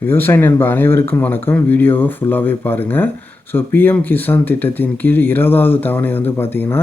விவசாய நண்ப அனைவருக்கும் வணக்கம். வீடியோவை ஃபுல்லாகவே பாருங்கள் ஸோ பிஎம் கிசான் திட்டத்தின் கீழ் இருபதாவது தவணை வந்து பார்த்திங்கன்னா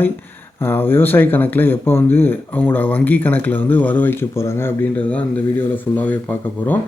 விவசாய கணக்கில் எப்போ வந்து அவங்களோட வங்கி கணக்கில் வந்து வர வைக்க போகிறாங்க அப்படின்றது தான் இந்த வீடியோவில் ஃபுல்லாகவே பார்க்க போகிறோம்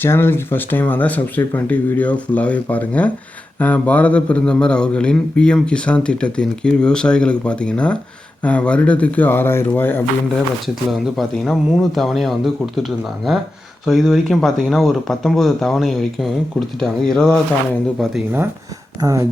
சேனலுக்கு ஃபஸ்ட் டைம் வந்தால் சப்ஸ்கிரைப் பண்ணிட்டு வீடியோவை ஃபுல்லாகவே பாருங்கள் பாரத பிரதமர் அவர்களின் பிஎம் கிசான் திட்டத்தின் கீழ் விவசாயிகளுக்கு பார்த்தீங்கன்னா வருடத்துக்கு ஆறாயிரம் ரூபாய் அப்படின்ற பட்சத்தில் வந்து பார்த்திங்கன்னா மூணு தவணையாக வந்து கொடுத்துட்டு இருந்தாங்க. ஸோ இது வரைக்கும் பார்த்தீங்கன்னா ஒரு பத்தொம்போது தவணை வரைக்கும் கொடுத்துட்டாங்க. இருபதாவது தவணை வந்து பார்த்தீங்கன்னா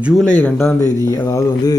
ஜூலை ரெண்டாம் தேதி அதாவது வந்து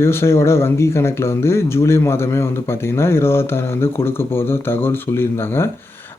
விவசாயியோட வங்கி கணக்கில் வந்து ஜூலை மாதமே வந்து பார்த்திங்கன்னா இருபதாவது தவணை வந்து கொடுக்க போகிறத தகவல் சொல்லியிருந்தாங்க.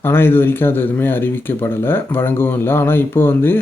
ஆனால் இது வரைக்கும் அது எதுவுமே அறிவிக்கப்படலை வழங்கவும் இல்லை. ஆனால் இப்போ வந்து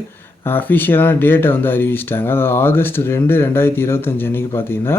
அஃபிஷியலான டேட்டை வந்து அறிவிச்சிட்டாங்க. அதாவது ஆகஸ்ட் ரெண்டு ரெண்டாயிரத்தி இருபத்தஞ்சு அன்றைக்கி பார்த்தீங்கன்னா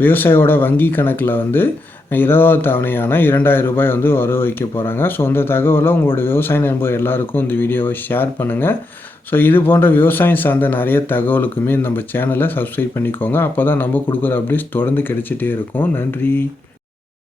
விவசாயியோட வங்கி கணக்கில் வந்து இருபதாவது தவணையான இரண்டாயிரம் ரூபாய் வந்து வர வைக்க போகிறாங்க ஸோ அந்த தகவலை உங்களோட விவசாய நண்பர் எல்லாருக்கும் இந்த வீடியோவை ஷேர் பண்ணுங்கள் ஸோ இது போன்ற விவசாயம் சார்ந்த நிறைய தகவலுக்குமே நம்ம சேனலை சப்ஸ்கிரைப் பண்ணிக்கோங்க. அப்போ தான் நம்ம கொடுக்குற அப்டேட்ஸ் தொடர்ந்து கிடைச்சிட்டே இருக்கும். நன்றி.